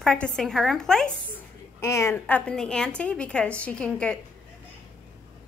practicing her in place and up in the ante because she can get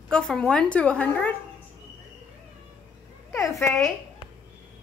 go from one to a hundred. Go, Faye.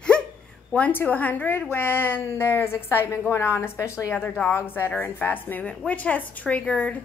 one to a hundred when there's excitement going on, especially other dogs that are in fast movement, which has triggered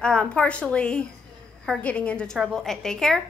um, partially her getting into trouble at daycare.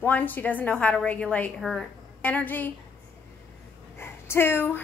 One, she doesn't know how to regulate her energy. Two,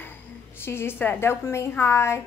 she's used to that dopamine high.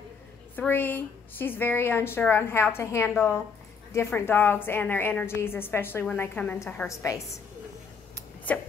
Three, she's very unsure on how to handle different dogs and their energies, especially when they come into her space. So,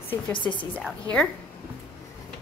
see if your sissy's out here.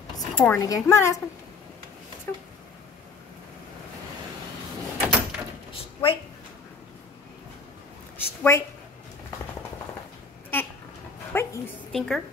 It's pouring again. Come on, Aspen. Wait. Shh, wait. Eh. Wait, you stinker.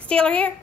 Steeler here.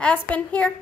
Aspen here.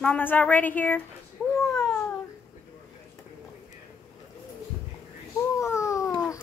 Mama's already here. Whoa. Whoa.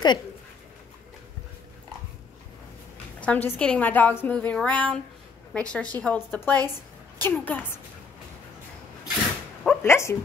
Good. So I'm just getting my dogs moving around. Make sure she holds the place. Come on, guys. Oh, bless you.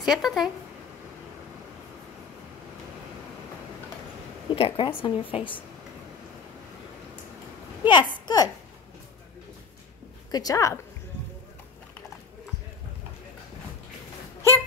Siéntate. You got grass on your face. Yes, good. Good job. Here.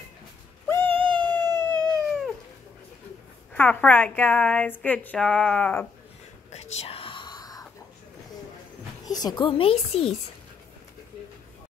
All right, guys. Good job. Good job. He's a good Macie's.